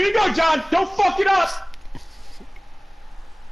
Here you go, John. Don't fuck it up.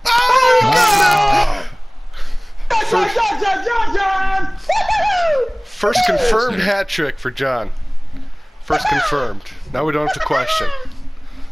Oh, we got it! John, John, John, John, John. First confirmed hat trick for John. First confirmed. Now we don't have to question.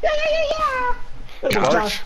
Yeah, yeah, yeah, yeah. There you go, John. March,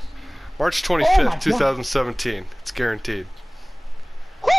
March Oh 25th, God. 2017. It's guaranteed. Woo!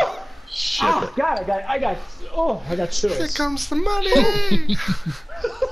Ship Oh it. God, I got, I got, oh, I got Here comes the money!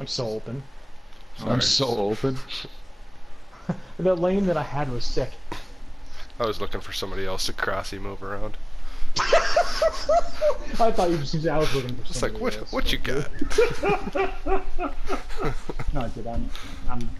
I'm so open. I'm so open. The lane that I had was sick. I was looking for somebody else to crossy move around. I thought you just I was looking for It's like, what, else. what you got? No, dude, I'm, I'm,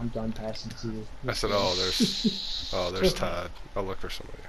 I'm done passing to you. I said, oh, there's, oh, there's Todd. I'll look for somebody.